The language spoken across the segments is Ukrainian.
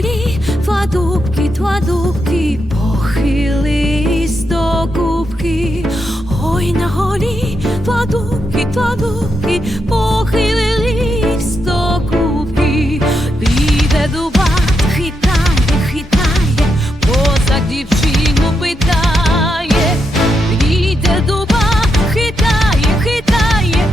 долоні, тва-дубки, тва-дубки, похились до кубки, ой на голі, тва-дубки, тва-дубки, похились до кубки, піде дуба.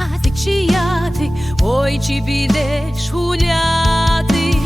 знати, чия ти, ой, чи підеш гуляти,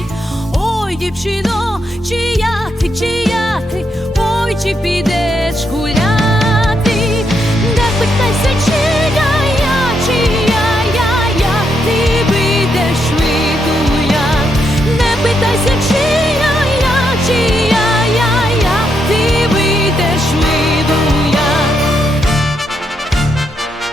ой, дівчино, чия ти, чия ти, ой, чи підеш.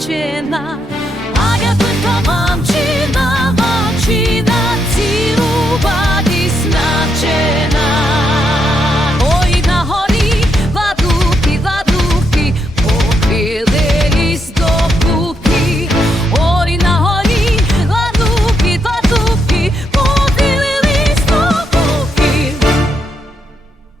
却那